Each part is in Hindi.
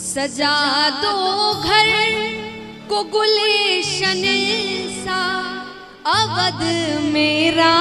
सजा दो घर को गुलेशन सा। अवध मेरा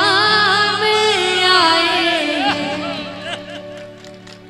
आए।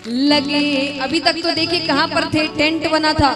लगे, अभी तक तो देखिए कहाँ पर थे, टेंट बना था।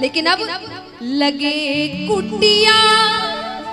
लेकिन अब लगे कुटिया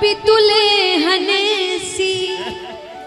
पितुले हनेसी।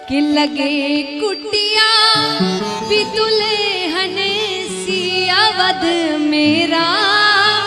कि लगे कुटिया पितुले अवध मेरा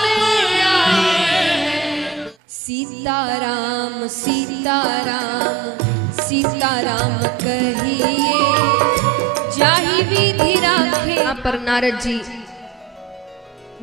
मेरा सीताराम सीताराम सीताराम कहिए, जाहि विधि राखे। पर नारद जी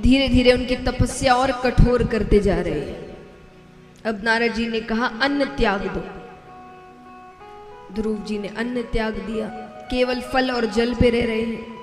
धीरे धीरे उनकी तपस्या और कठोर करते जा रहे हैं। अब नारद जी ने कहा, अन्न त्याग दो। ध्रुव जी ने अन्न त्याग दिया। केवल फल और जल पे रह रहे हैं।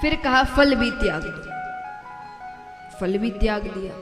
फिर कहा फल भी त्याग दो। फल भी त्याग दिया।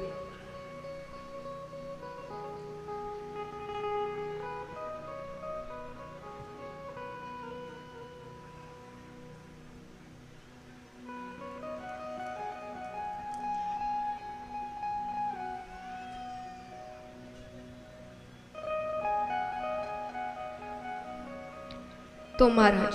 तो महाराज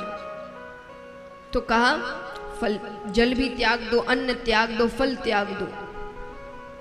तो कहा फल, जल भी त्याग दो, अन्न त्याग दो, फल त्याग दो।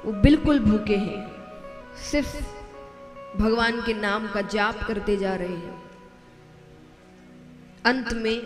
वो बिल्कुल भूखे हैं। सिर्फ़ भगवान के नाम का जाप करते जा रहे हैं। अंत में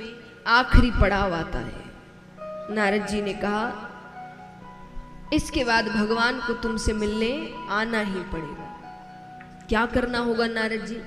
आखिरी पड़ाव आता है। नारद जी ने कहा, इसके बाद भगवान को तुमसे मिलने आना ही पड़ेगा। क्या करना होगा नारद जी?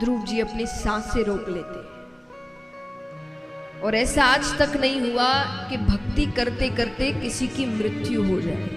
ध्रुव जी अपनी साँसें रोक लेते हैं। और ऐसा आज तक नहीं हुआ कि भक्ति करते करते किसी की मृत्यु हो जाए।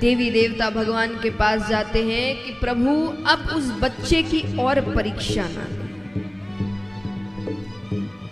देवी देवता भगवान के पास जाते हैं कि प्रभु, अब उस बच्चे की और परीक्षा ना ले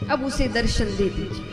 अब उसे दर्शन दे दीजिए।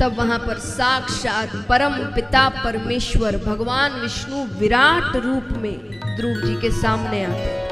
तब वहाँ पर साक्षात परम पिता परमेश्वर भगवान विष्णु विराट रूप में ध्रुव जी के सामने आते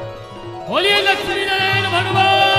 बोलिए, लक्ष्मी नारायण भगवान!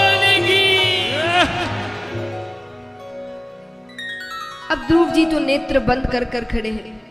अब ध्रुव जी तो नेत्र बंद कर कर खड़े हैं।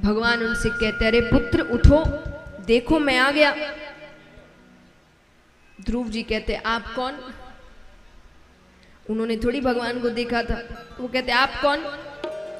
भगवान उनसे कहते, अरे पुत्र, उठो, देखो मैं आ गया। ध्रुव जी कहते, आप कौन? उन्होंने थोड़ी भगवान को देखा था। वो कहते, आप कौन?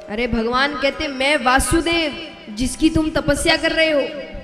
अरे भगवान कहते, मैं वासुदेव, जिसकी तुम तपस्या कर रहे हो।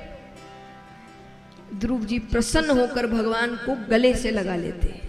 ध्रुव जी प्रसन्न होकर भगवान को गले से लगा लेते।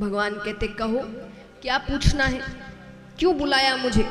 भगवान कहते, कहो क्या पूछना है? क्यों बुलाया मुझे?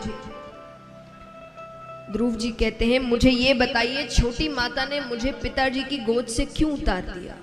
ध्रुव जी कहते हैं, मुझे ये बताइए, छोटी माता ने मुझे पिताजी की गोद से क्यों उतार दिया?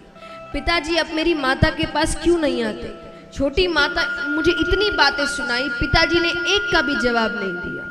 पिताजी, अब मेरी माता के पास क्यों नहीं आते? छोटी माता, मुझे इतनी बातें सुनाई, पिताजी ने एक का भी जवाब नहीं दिया।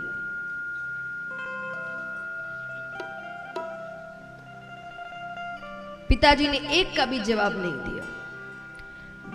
पिताजी ने एक का भी जवाब नहीं दिया।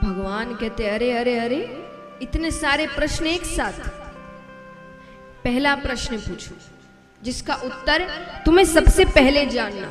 भगवान कहते, अरे अरे अरे इतने सारे प्रश्न एक साथ। पहला प्रश्न पूछो, जिसका उत्तर तुम्हें सबसे पहले जानना।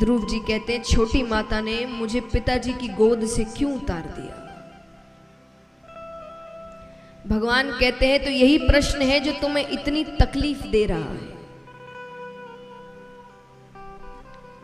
ध्रुव जी कहते हैं, छोटी माता ने मुझे पिताजी की गोद से क्यों उतार दिया? भगवान कहते हैं तो यही प्रश्न है जो तुम्हें इतनी तकलीफ़ दे रहा है।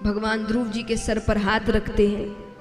भगवान ध्रुव जी के सर पर हाथ रखते हैं।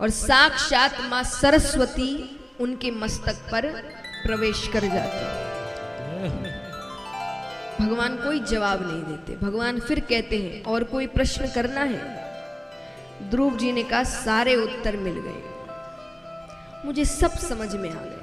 और साक्षात माँ सरस्वती उनके मस्तक पर प्रवेश कर जाते। भगवान कोई जवाब नहीं देते। भगवान फिर कहते हैं, और कोई प्रश्न करना है? ध्रुव जी ने कहा, सारे उत्तर मिल गए। मुझे सब समझ में आ गया।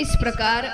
इस प्रकार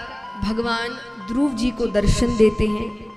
भगवान ध्रुव जी को दर्शन देते हैं।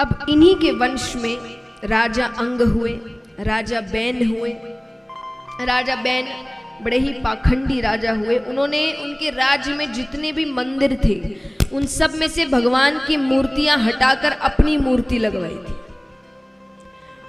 अब इन्हीं के वंश में राजा अंग हुए, राजा बैन हुए। राजा बैन बड़े ही पाखंडी राजा हुए। उन्होंने उनके राज्य में जितने भी मंदिर थे, उन सब में से भगवान की मूर्तियाँ हटाकर अपनी मूर्ति लगवाई थी।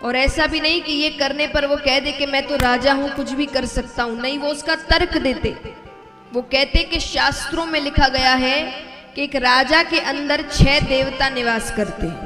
और ऐसा भी नहीं कि ये करने पर वो कह दे कि मैं तो राजा हूँ, कुछ भी कर सकता हूँ। नहीं, वो उसका तर्क देते। वो कहते कि शास्त्रों में लिखा गया है कि एक राजा के अंदर छह देवता निवास करते हैं।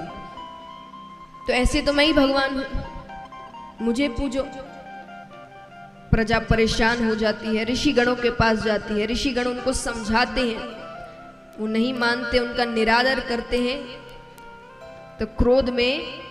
तो ऐसे तो मैं ही भगवान हूँ। मुझे पूजो। प्रजा परेशान हो जाती है ऋषि गणों के पास जाती है ऋषि गण उनको समझाते हैं। वो नहीं मानते, उनका निरादर करते हैं। तो क्रोध में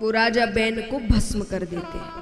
वो राजा बैन को भस्म कर देते हैं।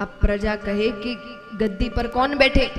अब प्रजा कहे कि गद्दी पर कौन बैठे?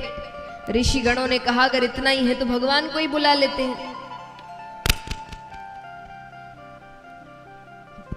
ऋषि गणों ने कहा, अगर इतना ही है तो भगवान को ही बुला लेते हैं।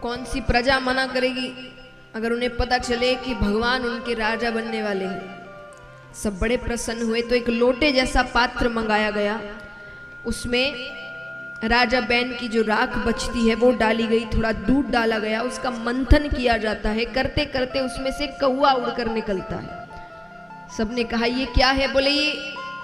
कौन सी प्रजा मना करेगी अगर उन्हें पता चले कि भगवान उनके राजा बनने वाले हैं? सब बड़े प्रसन्न हुए तो एक लोटे जैसा पात्र मंगाया गया। उसमें राजा बैन की जो राख बचती है, वो डाली गई, थोड़ा दूध डाला गया, उसका मंथन किया जाता है। करते करते उसमें से कौआ उड़कर निकलता है। सबने कहा, ये क्या है? बोले, ये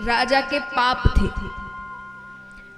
राजा के पाप थे।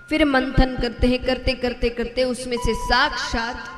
फिर मंथन करते हैं करते करते करते उसमें से साक्षात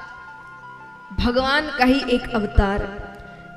भगवान का ही एक अवतार,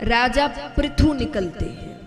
राजा पृथु निकलते हैं।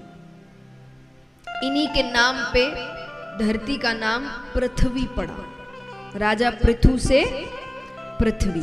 इन्हीं के नाम पे धरती का नाम पृथ्वी पड़ा। राजा पृथु से पृथ्वी।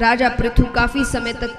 राजा पृथु काफ़ी समय तक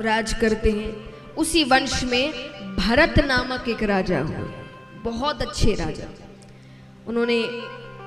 राज करते हैं। उसी वंश में भरत नामक एक राजा हुए। बहुत अच्छे राजा। उन्होंने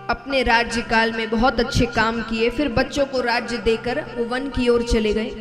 अपने राज्य काल में बहुत अच्छे काम किए, फिर बच्चों को राज्य देकर वो वन की ओर चले गए।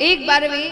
एक बार वे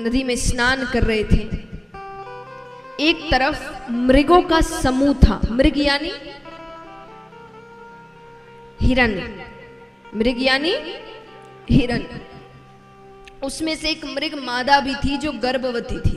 नदी में स्नान कर रहे थे। एक तरफ़ मृगों का समूह था। मृग यानी हिरण मृग यानी हिरण उसमें से एक मृग मादा भी थी जो गर्भवती थी।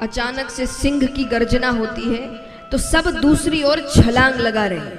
अचानक से सिंह की गर्जना होती है। तो सब दूसरी ओर छलांग लगा रहे।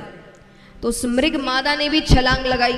तो उस मृग मादा ने भी छलांग लगाई,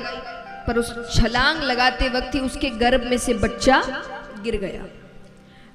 पर उस छलांग लगाते वक्त ही उसके गर्भ में से बच्चा गिर गया।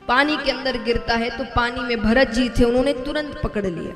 पानी के अंदर गिरता है तो पानी में भरत जी थे, उन्होंने तुरंत पकड़ लिया।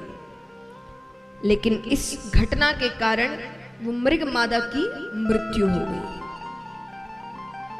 लेकिन इस घटना के कारण वो मृग मादा की मृत्यु हो गई।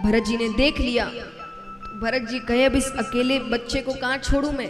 भरत जी ने देख लिया। तो भरत जी कहे, अब इस अकेले बच्चे को कहाँ छोड़ू मैं?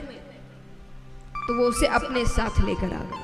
तो वो उसे अपने साथ लेकर आ गए।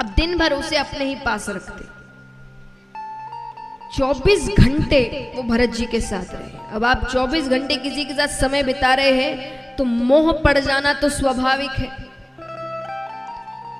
अब दिन भर उसे अपने ही पास रखते। 24 घंटे वो भरत जी के साथ रहे। अब आप 24 घंटे किसी के साथ समय बिता रहे हैं तो मोह पड़ जाना तो स्वाभाविक है।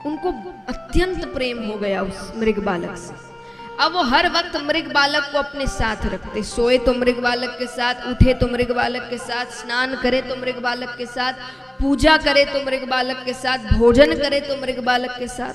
उनको अत्यंत प्रेम हो गया उस मृग बालक से। अब वो हर वक्त मृग बालक को अपने साथ रखते। सोए तो मृग बालक के साथ, उठे तो मृग बालक के साथ, स्नान करे तो मृग बालक के साथ पूजा करे तो मृग बालक के साथ, भोजन करे तो मृग बालक के साथ।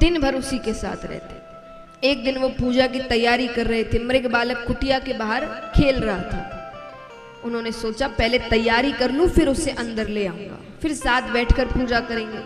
दिन भर उसी के साथ रहते। एक दिन वो पूजा की तैयारी कर रहे थे। मृग बालक कुटिया के बाहर खेल रहा था। उन्होंने सोचा, पहले तैयारी कर लूँ, फिर उसे अंदर ले आऊँगा। फिर साथ बैठकर पूजा करेंगे।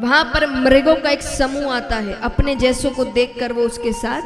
वहाँ पर मृगों का एक समूह आता है। अपने जैसों को देखकर वो उसके साथ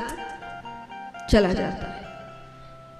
चला जाता है।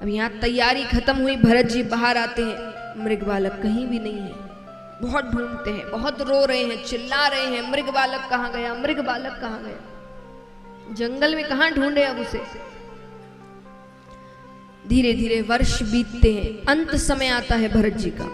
अब यहाँ तैयारी खत्म हुई, भरत जी बाहर आते हैं। मृग बालक कहीं भी नहीं है। बहुत ढूंढते हैं, बहुत रो रहे हैं, चिल्ला रहे हैं, मृग बालक कहाँ गया, मृग बालक कहाँ गया? जंगल में कहा ढूंढे अब उसे? धीरे धीरे वर्ष बीतते हैं, अंत समय आता है भरत जी का।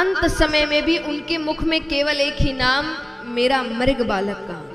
अंत समय में भी उनके मुख में केवल एक ही नाम, मेरा मृग बालक गया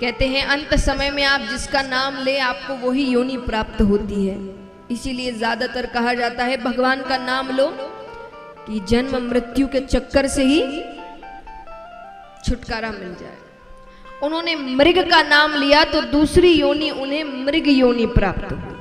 कहते हैं, अंत समय में आप जिसका नाम ले, आपको वही योनि प्राप्त होती है। इसीलिए ज़्यादातर कहा जाता है, भगवान का नाम लो कि जन्म मृत्यु के चक्कर से ही छुटकारा मिल जाए। उन्होंने मृग का नाम लिया तो दूसरी योनि उन्हें मृग योनि प्राप्त हुई।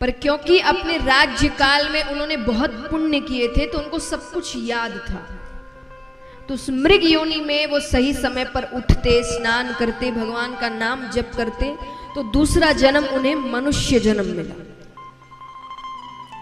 पर क्योंकि अपने राज्य काल में उन्होंने बहुत पुण्य किए थे तो उनको सब कुछ याद था। तो मृग योनि में वो सही समय पर उठते, स्नान करते, भगवान का नाम जप करते तो दूसरा जन्म उन्हें मनुष्य जन्म मिला।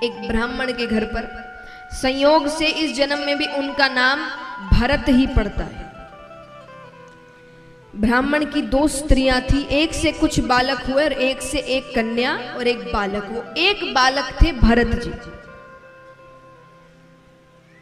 एक ब्राह्मण के घर पर संयोग से इस जन्म में भी उनका नाम भरत ही पड़ता है। ब्राह्मण की दो स्त्रियाँ थी, एक से कुछ बालक हुए और एक से एक कन्या और एक बालक वो एक बालक थे भरत जी।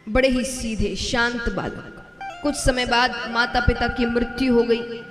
बड़े ही सीधे, शांत बालक। कुछ समय बाद माता पिता की मृत्यु हो गई।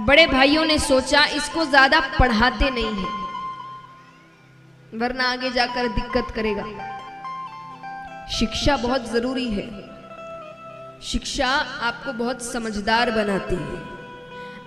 बड़े भाइयों ने सोचा, इसको ज़्यादा पढ़ाते नहीं है, वरना आगे जाकर दिक्कत करेगा। शिक्षा बहुत ज़रूरी है। शिक्षा आपको बहुत समझदार बनाती है।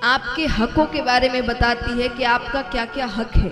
आपके हकों के बारे में बताती है कि आपका क्या क्या हक है,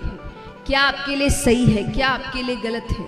क्या आपके लिए सही है, क्या आपके लिए गलत है।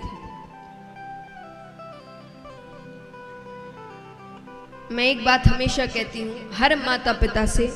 मैं एक बात हमेशा कहती हूँ, हर माता पिता से,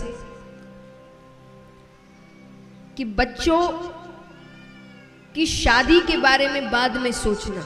कि बच्चों की शादी के बारे में बाद में सोचना।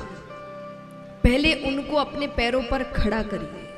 पहले उनको अपने पैरों पर खड़ा करिए।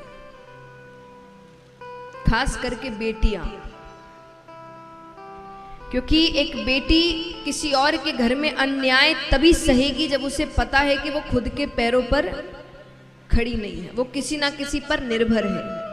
खास करके बेटियाँ। क्योंकि एक बेटी किसी और के घर में अन्याय तभी सहेगी जब उसे पता है कि वो खुद के पैरों पर खड़ी नहीं है। वो किसी ना किसी पर निर्भर है।